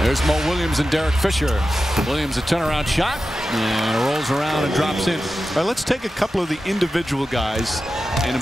There's Mo Williams and Derek Fisher. Williams a turnaround shot and rolls around and drops in. All right, let's take a couple of the individual guys and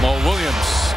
Mo Williams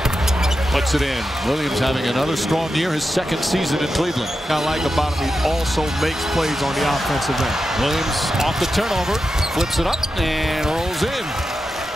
puts it in. Williams having another strong year, his second season in Cleveland. I like about him, he also makes plays on the offensive end. Williams off the turnover, flips it up and rolls in.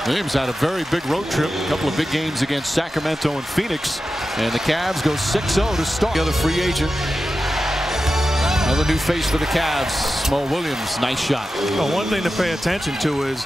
Williams had a very big road trip, a couple of big games against Sacramento and Phoenix, and the Cavs go 6-0 to start. The other free agent. Another new face for the Cavs, Mo Williams. Nice shot. You one thing to pay attention to is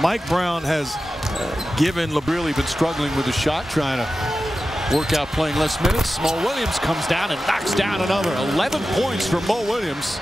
Mike Brown has uh, given really been struggling with the shot, trying to work out playing less minutes. Mo Williams comes down and knocks down another 11 points for Mo Williams.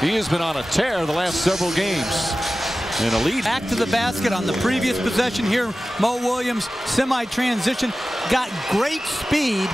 He has been on a tear the last several games. And a lead. Back to the basket on the previous possession here. Mo Williams semi-transition. Got great speed.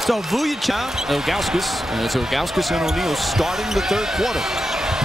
So Vujacic. Ilgauskas. As Ilgauskas and O'Neal starting the third quarter.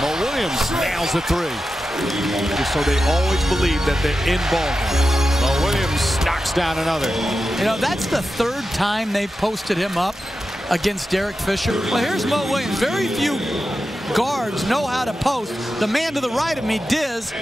Mo Williams nails the three. So they always believe that they're in ball. Mo Williams knocks down another. You know, that's the third time they've posted him up against Derek Fisher. Well, here's Mo Williams. Very few guards know how to post. The man to the right of me, Diz,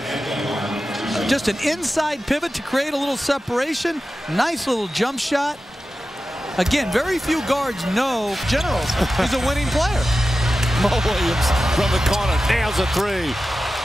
just an inside pivot to create a little separation. Nice little jump shot. Again, very few guards know Generals. He's a winning player. Mo Williams from the corner nails a three.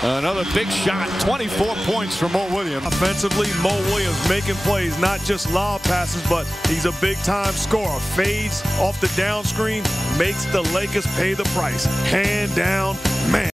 Another big shot, 24 points for Mo Williams. Offensively, Mo Williams making plays, not just lob passes, but he's a big-time scorer. Fades off the down screen, makes the Lakers pay the price. Hand down, man.